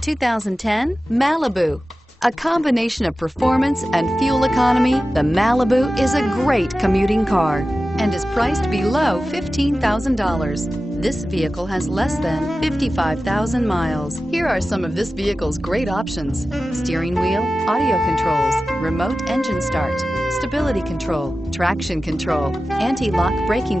2010 Malibu. A combination of performance and fuel economy, the Malibu is a great commuting car and is priced below $15,000. This vehicle has less than 55,000 miles. Here are some of this vehicle's great options. Steering wheel, audio controls, remote engine start, stability control, traction control, anti-lock braking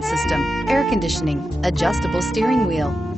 system, air conditioning, adjustable steering wheel,